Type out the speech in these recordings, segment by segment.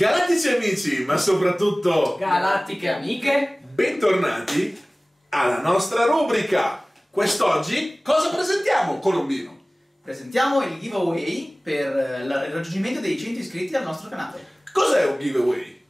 Galattici amici, ma soprattutto Galattiche amiche, bentornati alla nostra rubrica. Quest'oggi cosa presentiamo, Colombino? Presentiamo il giveaway per eh, il raggiungimento dei 100 iscritti al nostro canale. Cos'è un giveaway?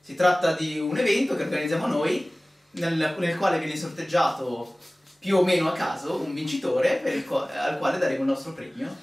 Si tratta di un evento che organizziamo noi, nel, nel quale viene sorteggiato più o meno a caso un vincitore il al quale daremo il nostro premio.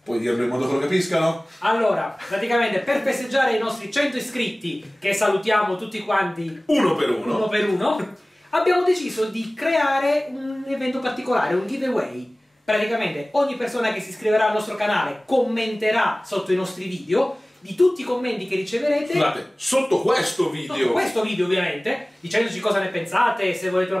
Puoi dirlo in modo che lo capiscano? allora, praticamente per festeggiare i nostri 100 iscritti, che salutiamo tutti quanti Uno per uno. uno per uno, abbiamo deciso di creare un evento particolare, un giveaway. Praticamente ogni persona che si iscriverà al nostro canale commenterà sotto i nostri video, di tutti i commenti che riceverete, Scusate, sotto questo sotto video questo video ovviamente, dicendoci cosa ne pensate, se volete un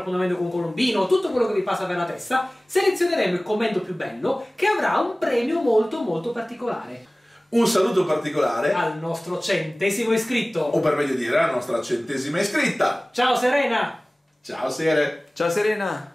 appuntamento con Colombino, tutto quello che vi passa per la testa, selezioneremo il commento più bello che avrà un premio molto molto particolare un saluto particolare, al nostro centesimo iscritto. o per meglio dire, alla nostra centesima iscritta. Ciao Serena! Ciao Sere, Ciao Serena!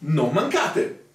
non mancate!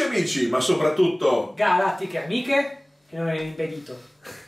Galattici amici, ma soprattutto Galattiche amiche, che non è impedito.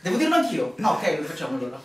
Devo dirlo anch'io? Ah, ok, lo facciamo allora.